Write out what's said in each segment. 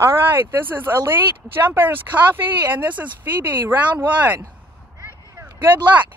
All right, this is Elite Jumpers Coffee, and this is Phoebe, round one. Good luck.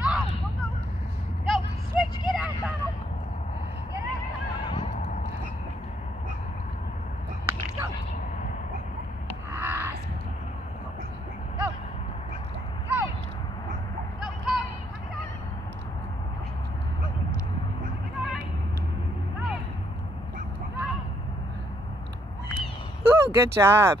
Ooh, good job.